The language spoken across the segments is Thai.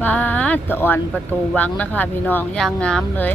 ป้าดสะอ่อนประตูวังนะคะ พี่น้องย่างงามเลย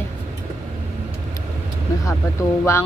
นะคะ ประตูวัง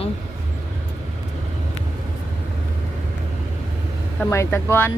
ทำไมตะกอน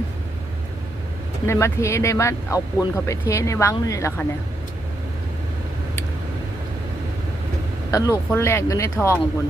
ในมาเทได้มาเอาปูนเขาไปเทในวังนี่แหละค่ะเนี่ยแล้วลูกคนแรกอยู่ในทองคุณ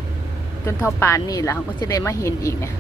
จนเท่าปานนี่แหละเขาก็จะได้มาเห็นอีกเนี่ย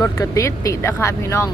รถก็ติดติดนะคะพี่น้อง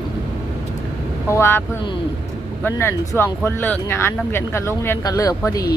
เพราะว่าเพิ่งวันนั้นช่วงคนเลิกงานทำเรียนกับโรงเรียนก็เลิกพอดี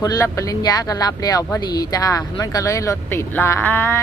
คนรับปริญญาก็รับแล้วพอดีจ้า มันก็เลยรถติดหลา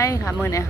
ยค่ะมื่อเนี้ย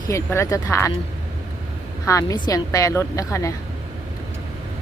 เขตพระราชทาน หามมีเสียงแต่รถนะคะเนี่ย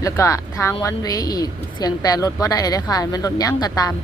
แล้วก็ทางวันเวอีกเสียงแต่รถว่าได้เลยค่ะ มันรถยั้งก็ตาม